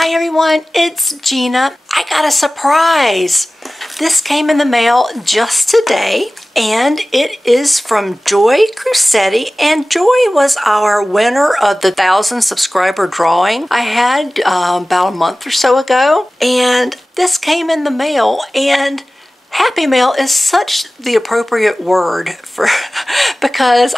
Hi everyone, it's Gina. I got a surprise. This came in the mail just today and it is from Joy Crucetti and Joy was our winner of the 1000 subscriber drawing I had um, about a month or so ago and this came in the mail and Happy Mail is such the appropriate word for because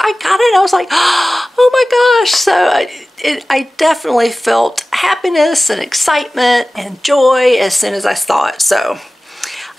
I got it I was like oh my gosh so I, it, I definitely felt happiness and excitement and joy as soon as I saw it. So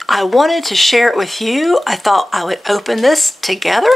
I wanted to share it with you. I thought I would open this together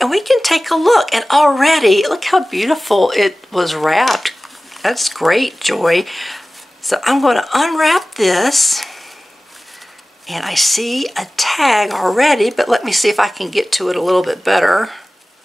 and we can take a look. And already look how beautiful it was wrapped. That's great Joy. So I'm going to unwrap this and I see a tag already, but let me see if I can get to it a little bit better.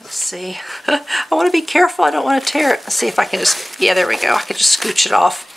Let's see. I want to be careful. I don't want to tear it. Let's see if I can just, yeah, there we go. I can just scooch it off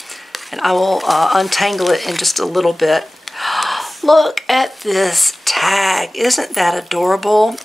and I will uh, untangle it in just a little bit. Look at this tag. Isn't that adorable?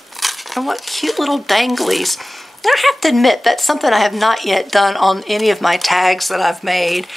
And what cute little danglies. I have to admit, that's something I have not yet done on any of my tags that I've made.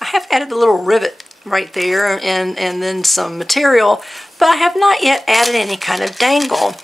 I have added the little rivet right there and, and then some material, but I have not yet added any kind of dangle.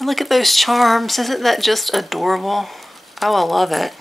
And look at those charms. Isn't that just adorable? Oh, I love it.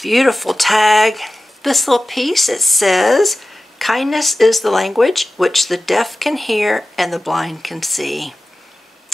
Beautiful tag. This little piece, it says, kindness is the language which the deaf can hear and the blind can see.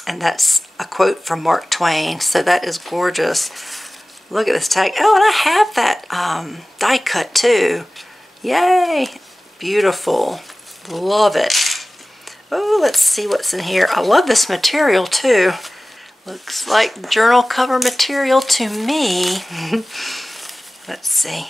And that's a quote from Mark Twain. So that is gorgeous. Look at this tag. Oh, and I have that um, die cut too. Yay! Beautiful. Love it. Oh, let's see what's in here. I love this material too. Looks like journal cover material to me. let's see.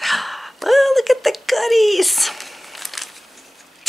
Oh, look at the goodies.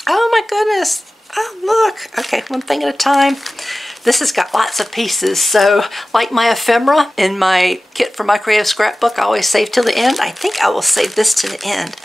Oh my goodness. Oh, look. Okay, one thing at a time. This has got lots of pieces, so like my ephemera in my kit for my creative scrapbook, I always save till the end. I think I will save this to the end.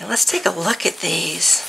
Now let's take a look at these.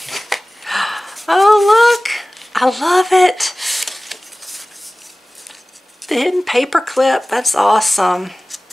Oh, look. I love it. The hidden paper clip. That's awesome.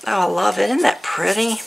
Oh, I love it. Isn't that pretty?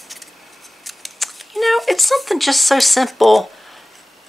You know, it's something just so simple,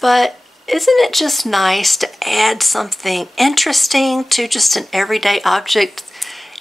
but isn't it just nice to add something interesting to just an everyday object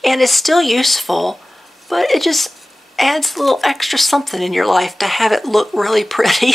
and it's still useful, but it just adds a little extra something in your life to have it look really pretty.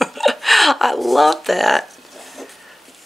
I love that.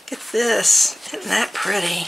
Look at this. Isn't that pretty?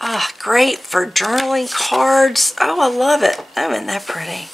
Ah, oh, great for journaling cards. Oh, I love it. Oh, isn't that pretty?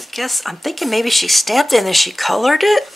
I guess I'm thinking maybe she stamped it and then she colored it.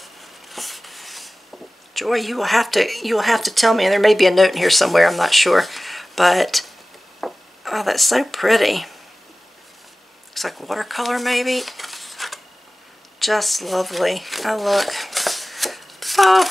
Joy, you will have to you will have to tell me, and there may be a note in here somewhere, I'm not sure. But oh, that's so pretty. Looks like watercolor maybe. Just lovely. Oh look. Oh,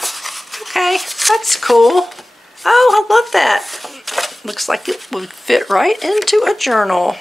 okay, that's cool. Oh, I love that. Looks like it would fit right into a journal.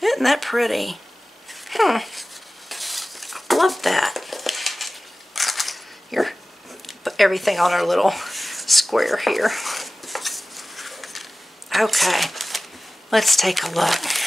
Isn't that pretty? Hmm. Love that. Here, put everything on our little square here. Okay, let's take a look.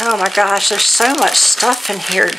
Oh my gosh, there's so much stuff in here.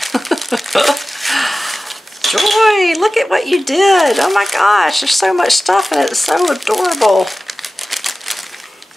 Joy, look at what you did. Oh my gosh, there's so much stuff and it's so adorable.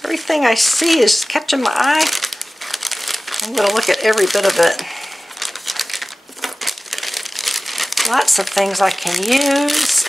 Everything I see is catching my eye. I'm going to look at every bit of it. Lots of things I can use.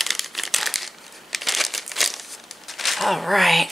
All right.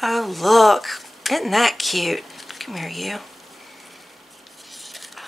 Oh, look. Isn't that cute? Come here, you.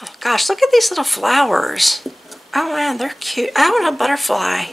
Oh, gosh, look at these little flowers. Oh, man, they're cute. I want a butterfly.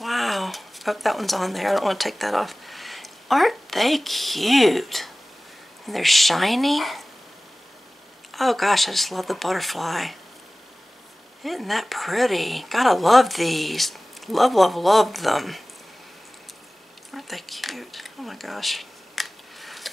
Wow. Oh, that one's on there. I don't want to take that off. Aren't they cute? And they're shiny. Oh gosh, I just love the butterfly. Isn't that pretty? Gotta love these. Love, love, love them. Aren't they cute? Oh my gosh.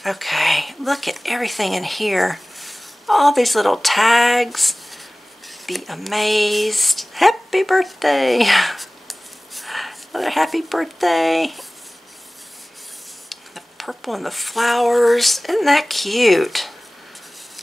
Okay, look at everything in here. All these little tags. Be amazed. Happy birthday. Another happy birthday. The purple and the flowers. Isn't that cute?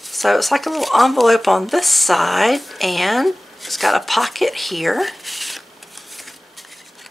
So it's like a little envelope on this side and it's got a pocket here.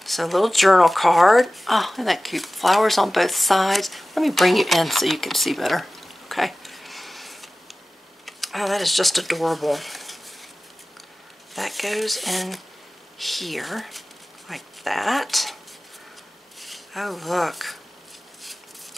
So a little journal card. Oh, isn't that cute? Flowers on both sides. Let me bring you in so you can see better. Oh, that is just adorable. That goes in here like that. Oh, look.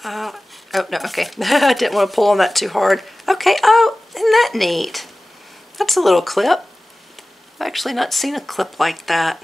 Oh, oh no, okay. I didn't want to pull on that too hard. Okay, oh, isn't that neat? That's a little clip. I've actually not seen a clip like that.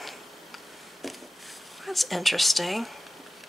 That's interesting.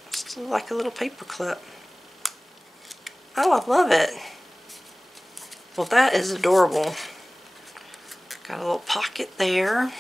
It's like a little paper clip. Oh, I love it. Well, that is adorable. Got a little pocket there.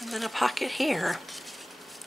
And then a pocket here.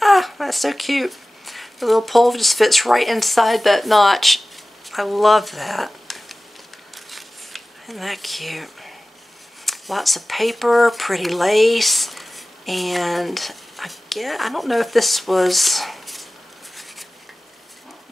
Ah, that's so cute. The little pole just fits right inside that notch. I love that. Isn't that cute? Lots of paper, pretty lace, and I get, I don't know if this was,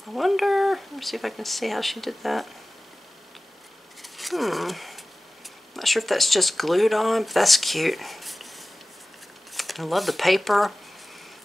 I wonder, let me see if I can see how she did that. Hmm, not sure if that's just glued on, but that's cute. I love the paper.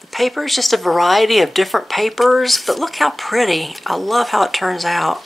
The paper is just a variety of different papers, but look how pretty. I love how it turns out.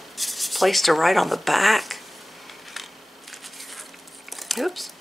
Placed it right on the back. Oops.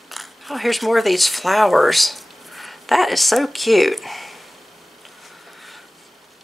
Oh, here's more of these flowers. That is so cute.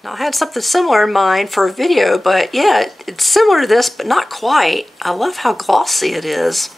Now I had something similar in mind for a video, but yeah, it's similar to this, but not quite. I love how glossy it is.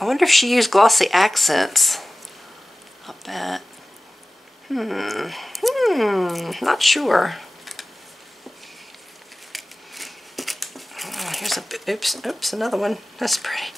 I wonder if she used glossy accents. I bet. Hmm. Hmm. Not sure. Oh, here's a, oops, oops, another one. That's pretty.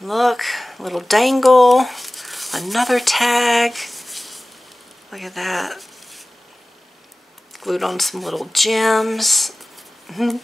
Look, little dangle. Another tag. Look at that. Glued on some little gems. Mm-hmm.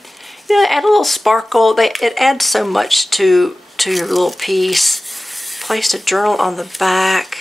You know, add a little sparkle. They It adds so much to, to your little piece. Placed a journal on the back.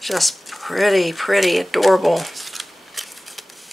Just pretty, pretty adorable.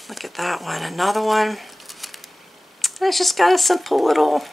Look at that one. Another one. And it's just got a simple little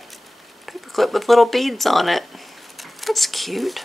paper clip with little beads on it. That's cute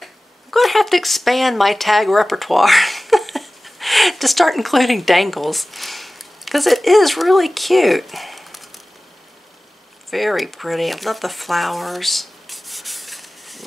I'm going to have to expand my tag repertoire to start including dangles because it is really cute. Very pretty. I love the flowers.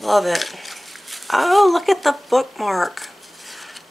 Love it. Oh, look at the bookmark.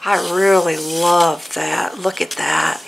I really love that. Look at that.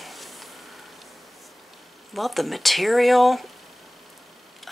Love the material.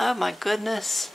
Oh my goodness.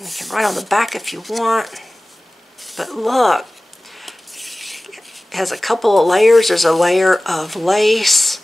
You can write on the back if you want. But look, has a couple of layers. There's a layer of lace.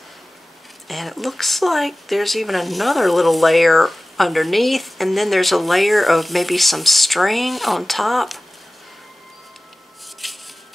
And it looks like there's even another little layer underneath. And then there's a layer of maybe some string on top.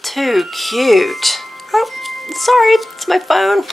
Too cute. Oh, sorry, it's my phone.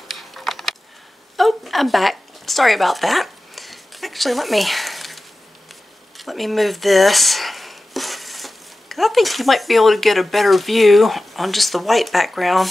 Oh, I'm back. Sorry about that. Actually, let me let me move this. I think you might be able to get a better view on just the white background.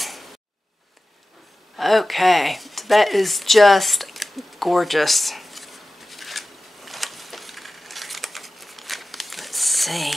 Okay, that is just gorgeous. Let's see.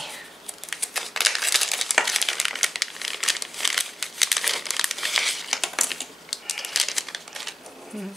Hmm.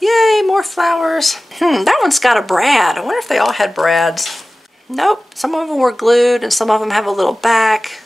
Yay, more flowers. Hmm, that one's got a brad. I wonder if they all had brads. Nope, some of them were glued and some of them have a little back.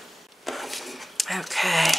Okay.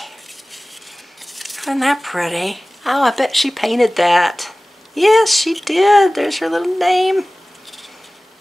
Isn't that pretty? Oh, I bet she painted that. Yes, she did. There's her little name. Isn't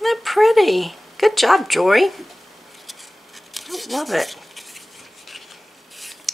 that pretty? Good job, Joy. I love it.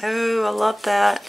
Oh, I love that.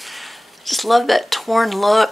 Just love that torn look.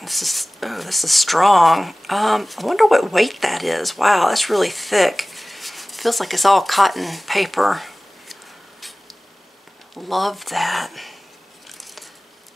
This is, oh, this is strong. Um, I wonder what weight that is. Wow, that's really thick. Feels like it's all cotton paper. Love that.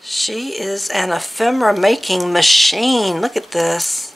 She is an ephemera making machine. Look at this.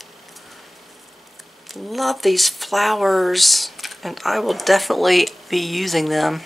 Love these flowers. And I will definitely be using them.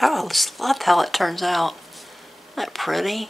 Oh, I just love how it turns out. Isn't that pretty?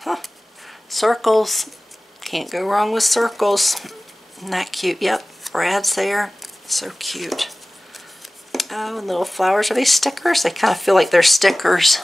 Huh. Circles. Can't go wrong with circles. Isn't that cute? Yep, brads there. So cute. Oh, and little flowers. Are these stickers? They kind of feel like they're stickers.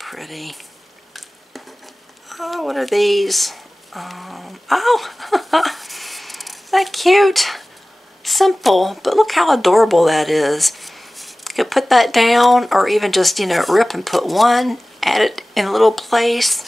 Pretty. Oh, what are these? Um, oh, that cute. Simple, but look how adorable that is. You could put that down or even just, you know, rip and put one, add it in a little place.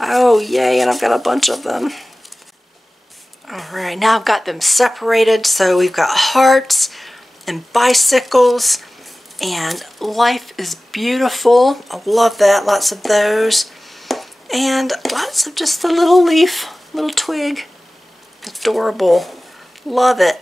Oh, yay, and I've got a bunch of them. All right, now I've got them separated. So we've got hearts and bicycles and life is beautiful. I love that, lots of those. And lots of just a little leaf, little twig. Adorable. Love it.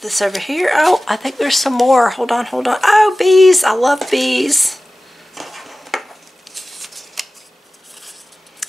This over here. Oh, I think there's some more. Hold on, hold on. Oh, bees. I love bees.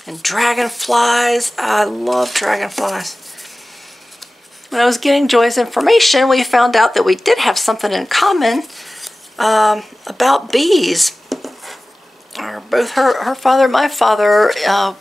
And dragonflies. I love dragonflies. When I was getting Joy's information, we found out that we did have something in common um, about bees. Our, both her, her father and my father uh,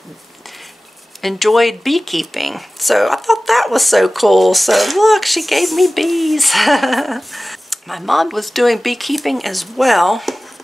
enjoyed beekeeping. So I thought that was so cool. So look, she gave me bees. my mom was doing beekeeping as well.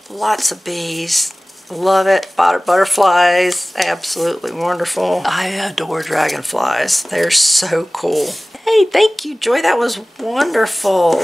Lots of bees. Love it. Butterflies, absolutely wonderful. I adore dragonflies. They're so cool. Hey, thank you, Joy. That was wonderful.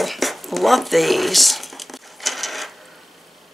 Love these.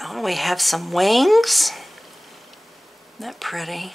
Oh, we have some wings. Isn't that pretty?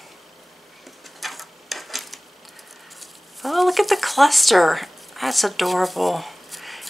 Oh, look at the cluster. That's adorable.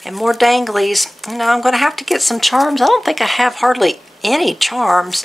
And more danglies. Now I'm going to have to get some charms. I don't think I have hardly any charms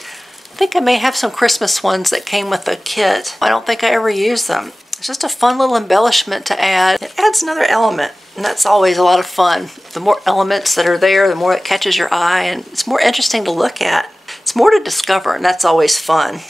think I may have some Christmas ones that came with the kit. I don't think I ever use them. It's just a fun little embellishment to add. It adds another element, and that's always a lot of fun. The more elements that are there, the more it catches your eye, and it's more interesting to look at. It's more to discover, and that's always fun.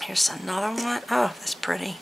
Here's another one. Oh, that's pretty.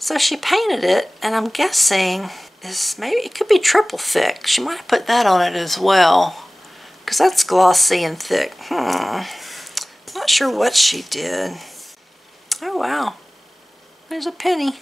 So she painted it, and I'm guessing is maybe it could be triple thick. She might have put that on it as well, because that's glossy and thick. Hmm. Not sure what she did. Oh, wow. There's a penny.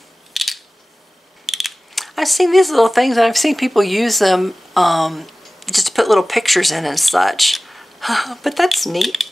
I've seen these little things and I've seen people use them um, just to put little pictures in and such. but that's neat.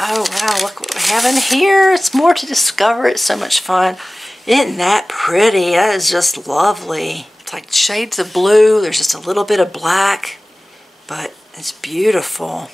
Oh, wow, look what we have in here. It's more to discover. It's so much fun. Isn't that pretty? That is just lovely. It's like shades of blue. There's just a little bit of black, but it's beautiful.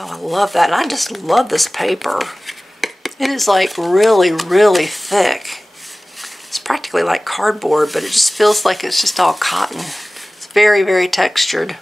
Oh, I love that. And I just love this paper. It is like really, really thick. It's practically like cardboard, but it just feels like it's just all cotton. It's very, very textured.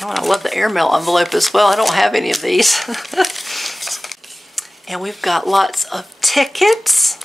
Oh, I love the airmail envelope as well. I don't have any of these. and we've got lots of tickets.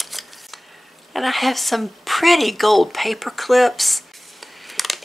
And I have some pretty gold paper clips.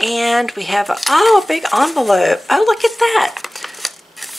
And we have a, oh, a big envelope. Oh, look at that.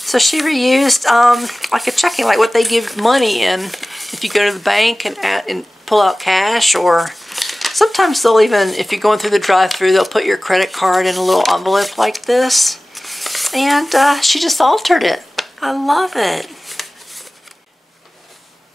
So she reused um, like a checking, like what they give money in if you go to the bank and, and pull out cash or sometimes they'll even, if you're going through the drive-through, they'll put your credit card in a little envelope like this. And uh, she just altered it. I love it.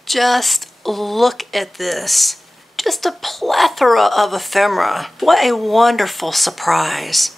Just look at this. Just a plethora of ephemera. What a wonderful surprise.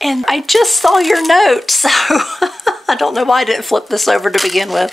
And I just saw your note, so I don't know why I didn't flip this over to begin with.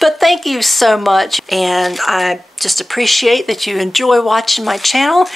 But thank you so much, and I just appreciate that you enjoy watching my channel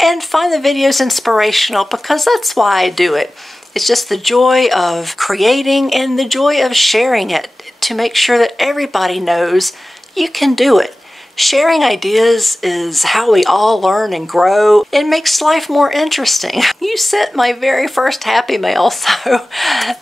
and find the videos inspirational because that's why I do it. It's just the joy of creating and the joy of sharing it to make sure that everybody knows you can do it. Sharing ideas is how we all learn and grow. It makes life more interesting. You sent my very first Happy Mail, so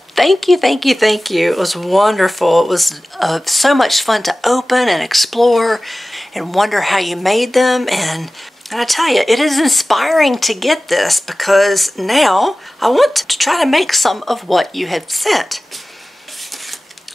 thank you, thank you, thank you. It was wonderful. It was uh, so much fun to open and explore and wonder how you made them. And, and I tell you, it is inspiring to get this because now I want to try to make some of what you had sent.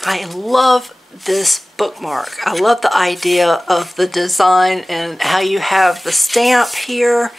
I love this bookmark. I love the idea of the design and how you have the stamp here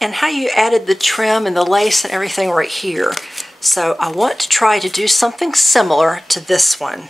and how you added the trim and the lace and everything right here. So I want to try to do something similar to this one.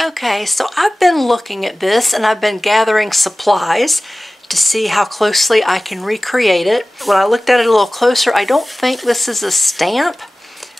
Okay, so I've been looking at this and I've been gathering supplies to see how closely I can recreate it. When I looked at it a little closer, I don't think this is a stamp.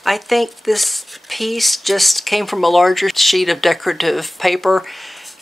I think this piece just came from a larger sheet of decorative paper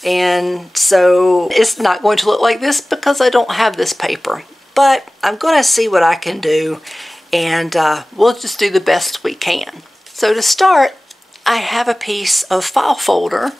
and so it's not going to look like this because I don't have this paper. But I'm going to see what I can do and uh, we'll just do the best we can. So to start, I have a piece of file folder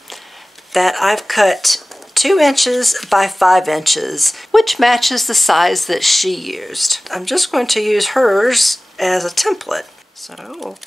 that I've cut two inches by five inches, which matches the size that she used. I'm just going to use hers as a template. So,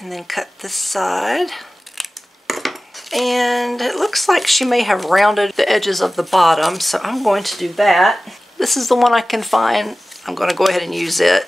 and then cut this side. And it looks like she may have rounded the edges of the bottom, so I'm going to do that. This is the one I can find. I'm going to go ahead and use it.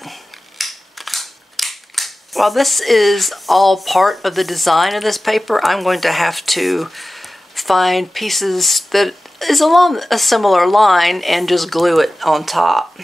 While this is all part of the design of this paper, I'm going to have to find pieces that is along a similar line and just glue it on top.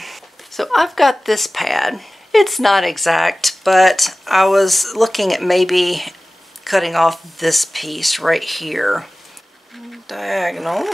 So I've got this pad. It's not exact, but I was looking at maybe cutting off this piece right here. Diagonal.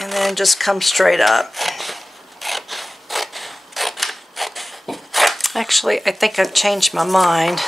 And then just come straight up. Actually, I think I've changed my mind.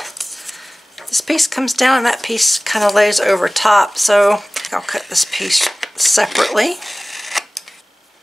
This piece comes down and that piece kind of lays over top, so I'll cut this piece separately.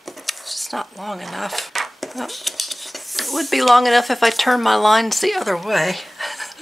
It's just not long enough. It would be long enough if I turn my lines the other way,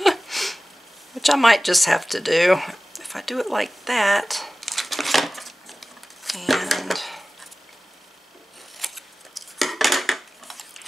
which I might just have to do. If I do it like that, and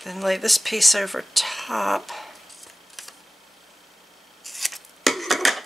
then lay this piece over top,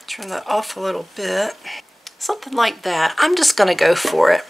turn that off a little bit. Something like that. I'm just going to go for it.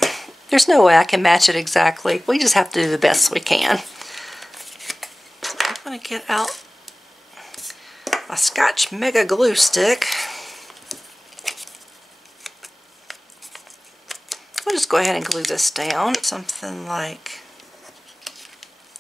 There's no way I can match it exactly. We just have to do the best we can. I'm going to get out my Scotch Mega Glue Stick. We'll just go ahead and glue this down. Something like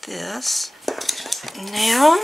this. Now,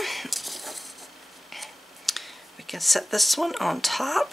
we can set this one on top.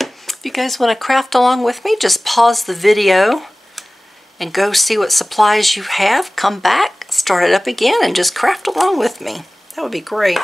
If you guys want to craft along with me, just pause the video and go see what supplies you have. Come back, start it up again, and just craft along with me. That would be great.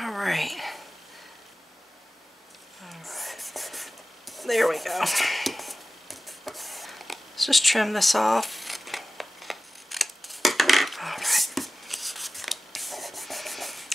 All right. There we go. Let's just trim this off.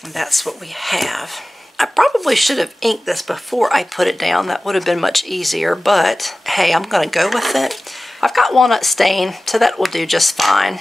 And that's what we have. I probably should have inked this before I put it down. That would have been much easier, but hey, I'm going to go with it. I've got walnut stain, so that will do just fine.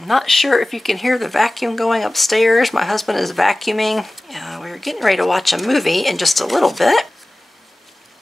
I'm not sure if you can hear the vacuum going upstairs. My husband is vacuuming. Uh, we're getting ready to watch a movie in just a little bit.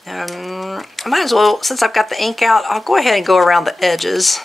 Um, I might as well, since I've got the ink out, I'll go ahead and go around the edges.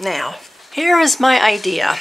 Now, here is my idea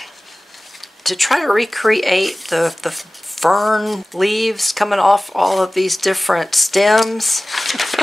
to try to recreate the, the fern leaves coming off all of these different stems.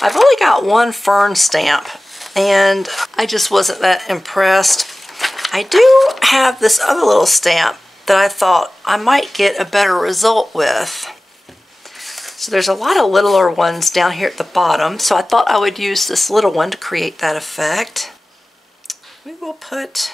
I've only got one fern stamp and I just wasn't that impressed. I do have this other little stamp that I thought I might get a better result with. So there's a lot of littler ones down here at the bottom, so I thought I would use this little one to create that effect we will put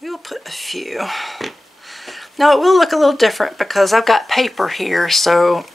we will put a few. Now it will look a little different because I've got paper here so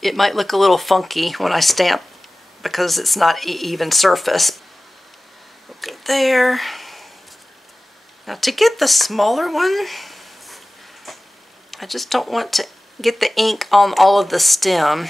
it might look a little funky when I stamp because it's not even surface. We'll go there. Now to get the smaller one, I just don't want to get the ink on all of the stem.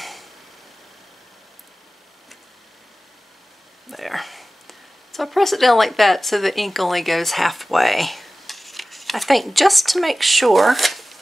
There. So I press it down like that so the ink only goes halfway. I think just to make sure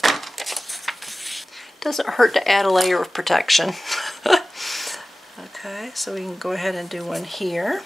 it doesn't hurt to add a layer of protection. okay, so we can go ahead and do one here.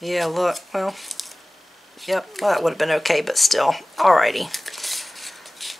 Yeah, look, well, yep, well, that would have been okay, but still. Alrighty.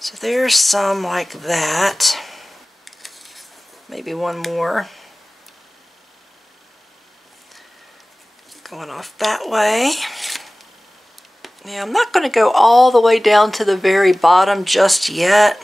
So there's some like that. Maybe one more. Going off that way. Now I'm not going to go all the way down to the very bottom just yet.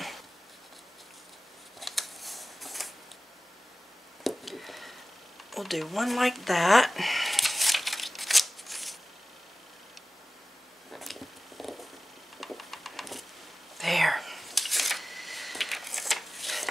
We'll do one like that. There.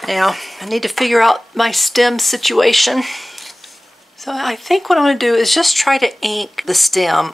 Now, I need to figure out my stem situation. So I think what I'm going to do is just try to ink the stem.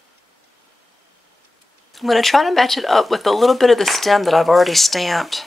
I'm going to try to match it up with a little bit of the stem that I've already stamped.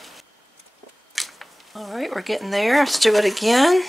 Alright, we're getting there. Let's do it again.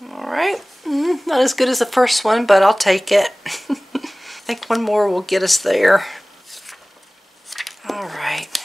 Alright, mm, not as good as the first one, but I'll take it. I think one more will get us there. Alright.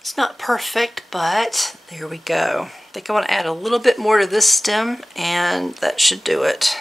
It's not perfect, but there we go. I think I want to add a little bit more to this stem, and that should do it.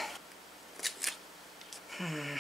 Hmm.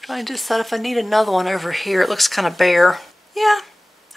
Trying to decide if I need another one over here. It looks kind of bare. Yeah,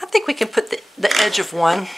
I think we can put the, the edge of one.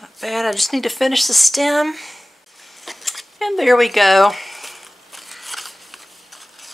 Not bad. I just need to finish the stem. And there we go.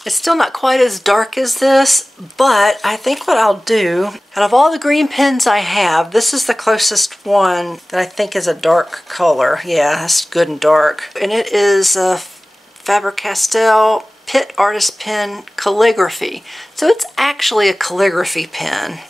It's still not quite as dark as this, but I think what I'll do, out of all the green pens I have, this is the closest one that I think is a dark color. Yeah, it's good and dark. And it is a Faber-Castell Pitt Artist Pen Calligraphy. So it's actually a calligraphy pen,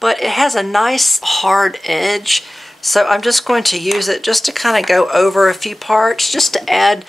but it has a nice hard edge. So I'm just going to use it just to kind of go over a few parts, just to add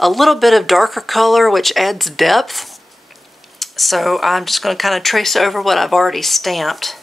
a little bit of darker color, which adds depth. So I'm just going to kind of trace over what I've already stamped.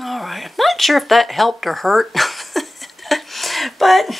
All right, I'm not sure if that helped or hurt, but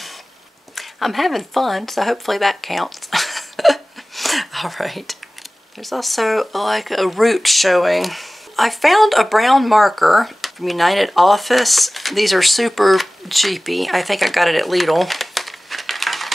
I'm having fun, so hopefully that counts. All right, there's also like a root showing. I found a brown marker from United Office. These are super cheapy. I think I got it at Lidl.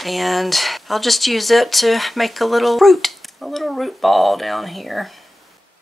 And I'll just use it to make a little root, a little root ball down here.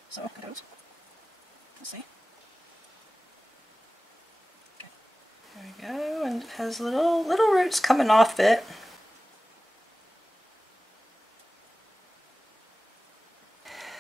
So, let's see. Go, and it has little little roots coming off it.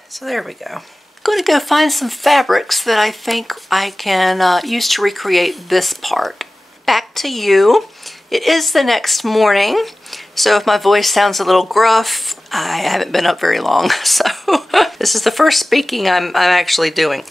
So there we go. I'm going to go find some fabrics that I think I can uh, use to recreate this part. Back to you. It is the next morning, so if my voice sounds a little gruff, I haven't been up very long, so this is the first speaking I'm, I'm actually doing.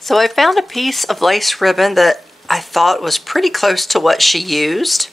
So I found a piece of lace ribbon that I thought was pretty close to what she used.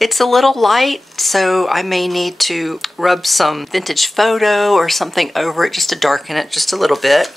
It's a little light, so I may need to rub some vintage photo or something over it just to darken it just a little bit.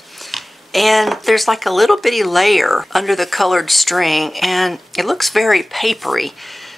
And there's like a little bitty layer under the colored string, and it looks very papery.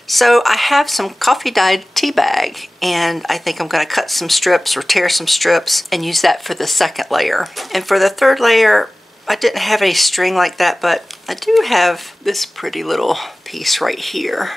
So I have some coffee dyed tea bag, and I think I'm going to cut some strips or tear some strips and use that for the second layer. And for the third layer, I didn't have any string like that, but I do have this pretty little piece right here.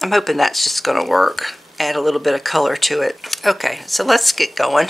I'm hoping that's just going to work. Add a little bit of color to it. Okay, so let's get going.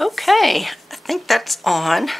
Okay, I think that's on.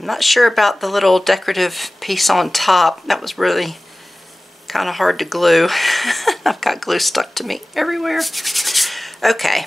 I'm not sure about the little decorative piece on top. That was really kind of hard to glue. I've got glue stuck to me everywhere. Okay,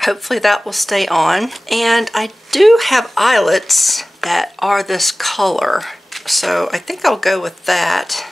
hopefully that will stay on. And I do have eyelets that are this color. So I think I'll go with that.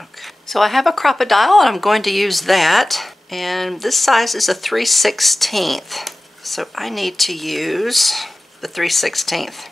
Okay. So I have a Crop-A-Dile and I'm going to use that. And this size is a 3 16th. So I need to use the 3 16th.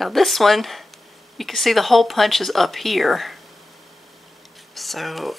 Now this one, you can see the hole punch is up here. So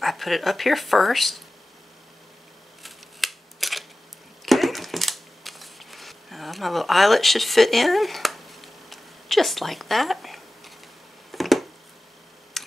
I put it up here first. Okay. My little eyelet should fit in, just like that.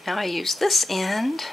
Now I use this end.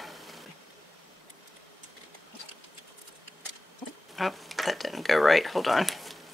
Oh, that didn't go right. Hold on.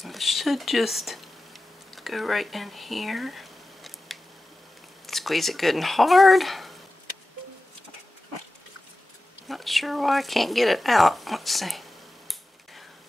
It should just go right in here. Squeeze it good and hard. Not sure why I can't get it out. Let's see.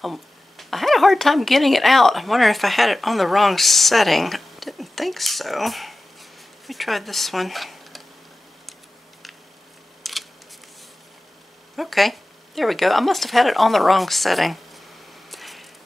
Um, I had a hard time getting it out. I'm wondering if I had it on the wrong setting. Didn't think so. Let me try this one. Okay, there we go. I must have had it on the wrong setting.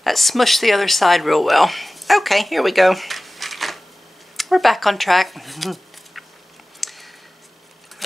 That smushed the other side real well. Okay, here we go. We're back on track. All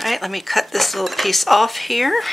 right, let me cut this little piece off here.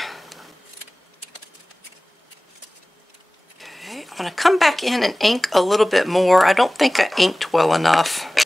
Okay, I'm going to come back in and ink a little bit more. I don't think I inked well enough.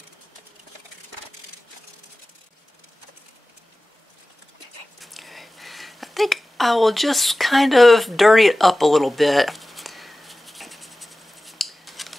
I will just kind of dirty it up a little bit.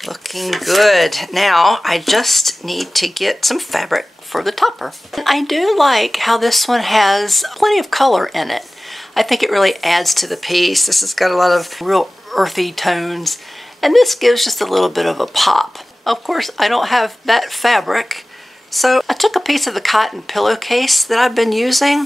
Looking good. Now I just need to get some fabric for the topper. And I do like how this one has plenty of color in it. I think it really adds to the piece. This has got a lot of real earthy tones and this gives just a little bit of a pop. Of course I don't have that fabric so I took a piece of the cotton pillowcase that I've been using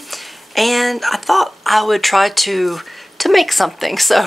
and I thought I would try to to make something. So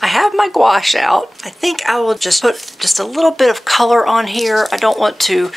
I have my gouache out. I think I will just put just a little bit of color on here. I don't want to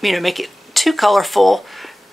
you know make it too colorful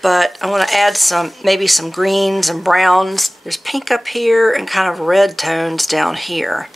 but I want to add some maybe some greens and browns. There's pink up here and kind of red tones down here.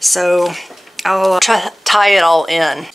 So I'll try to tie it all in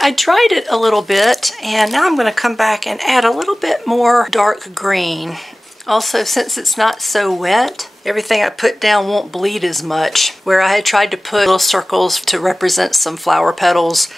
I dried it a little bit and now I'm going to come back and add a little bit more dark green. Also, since it's not so wet, everything I put down won't bleed as much. Where I had tried to put little circles to represent some flower petals,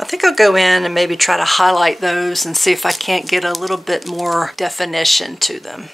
I think I'll go in and maybe try to highlight those and see if I can't get a little bit more definition to them.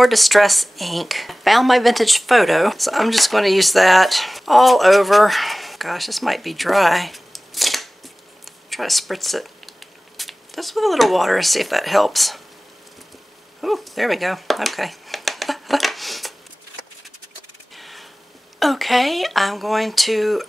More Distress ink. Found my vintage photo, so I'm just going to use that all over. Gosh, this might be dry. Try to spritz it just with a little water and see if that helps. Oh, there we go. Okay. Okay, I'm going to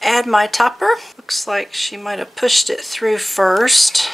add my topper. Looks like she might have pushed it through first.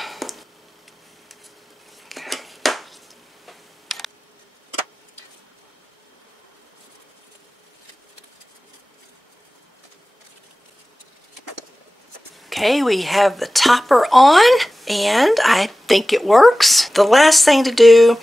Okay, we have the topper on and I think it works. The last thing to do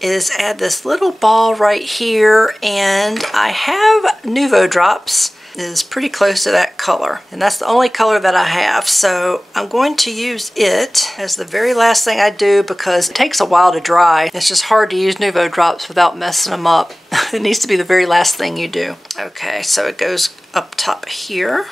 is add this little ball right here and I have Nuvo Drops is pretty close to that color and that's the only color that I have. So I'm going to use it as the very last thing I do because it takes a while to dry. It's just hard to use Nuvo drops without messing them up. It needs to be the very last thing you do. Okay so it goes up top here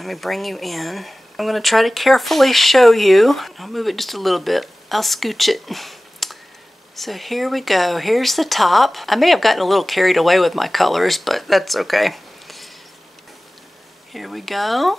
let me bring you in I'm going to try to carefully show you I'll move it just a little bit I'll scooch it so here we go. Here's the top. I may have gotten a little carried away with my colors, but that's okay. Here we go.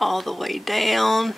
All the way down.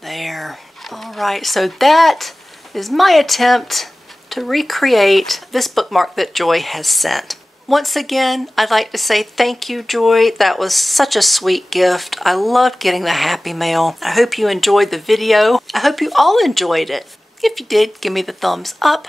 There. All right, so that is my attempt to recreate this bookmark that Joy has sent. Once again, I'd like to say thank you, Joy. That was such a sweet gift. I love getting the Happy Mail. I hope you enjoyed the video. I hope you all enjoyed it. If you did, give me the thumbs up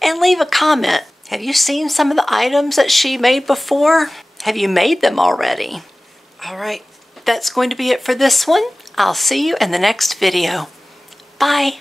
and leave a comment. Have you seen some of the items that she made before? Have you made them already? All right, that's going to be it for this one. I'll see you in the next video. Bye.